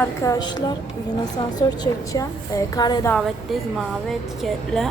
Arkadaşlar bugün asansör çekeceğim. Ee, kare davetteyiz mavi etiketle.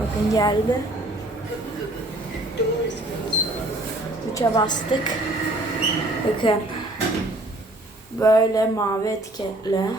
Bakın geldi. Üçe bastık. Bakın. Böyle mavi etiketle.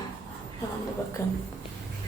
Şimdi bakın.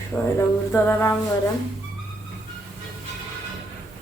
Şöyle burada da ben varım.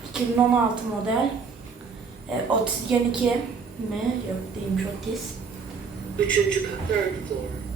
2016 model. E, Otisgen 2 mi? Yok değilmiş Otis. Üçüncü kat, third floor.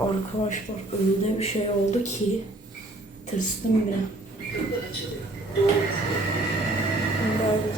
Arkadaşlar öyle bir şey oldu ki tırstım bile. Böyle.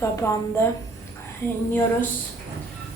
Kapandı. İniyoruz.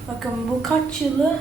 Bakın bu kaç yılı?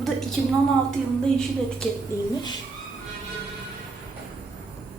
Bu da 2016 yılında yeşil etiketliymiş.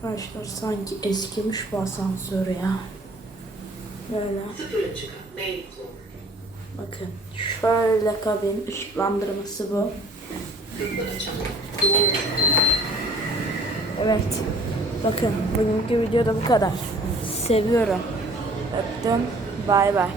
Arkadaşlar sanki eskimiş bu asansör ya. Böyle. Bakın şöyle kabin ışıklandırması bu. Evet. Bakın bugünkü videoda bu kadar. Seviyorum. Öptüm. Bay bay.